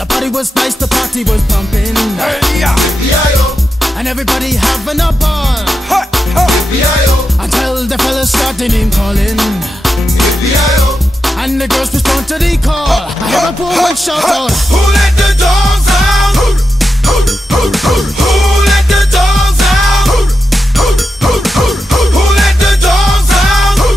The party was nice, the party was pumping. Hey. And everybody having a ball. Hey, hey. Until the fellas started name calling. And the girls respond to the call. I have a boy shout out. Who let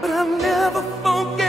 But I'll never forget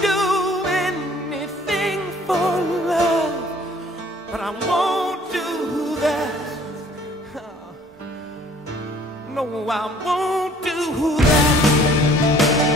do anything for love, but I won't do that. No, I won't do that.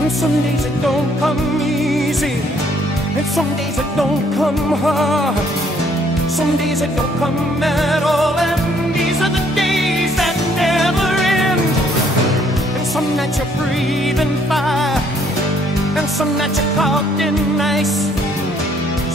And some days it don't come easy, and some days it don't come hard. Some days it don't come at all, and these are the days that never end. And some nights you're breathing fire, and some nights you're caught in ice.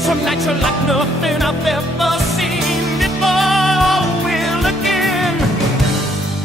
Some nights you're like nothing I've ever seen before. Will again,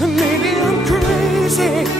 and maybe I'm crazy.